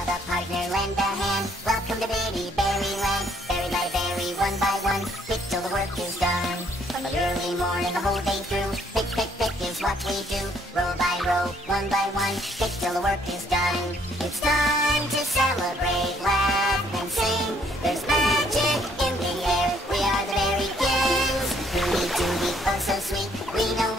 have a partner, lend a hand. Welcome to Bitty Berry Land. Berry by berry, one by one, pick till the work is done. From the early morning, the whole day through, pick, pick, pick is what we do. Row by row, one by one, pick till the work is done. It's time to celebrate, laugh and sing. There's magic in the air. We are the Berry Kings. Gooey dooey, oh so sweet. We know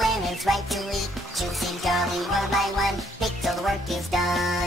when it's right to eat. Juicy jolly, one by one, pick till the work is done.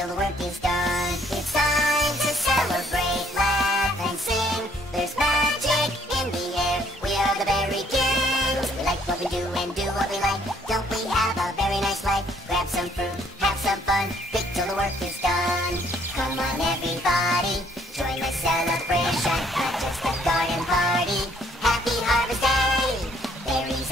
Till the work is done. It's time to celebrate, laugh and sing. There's magic in the air. We are the Berrykins. We like what we do and do what we like. Don't we have a very nice life? Grab some fruit, have some fun. Pick till the work is done. Come on, everybody, join the celebration. Not just a garden party. Happy Harvest Day! Berries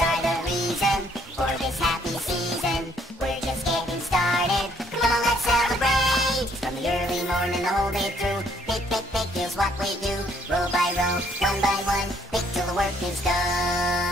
are the reason for this happy season. Morning the whole day through, pick, pick, pick is what we do. Row by row, one by one, pick till the work is done.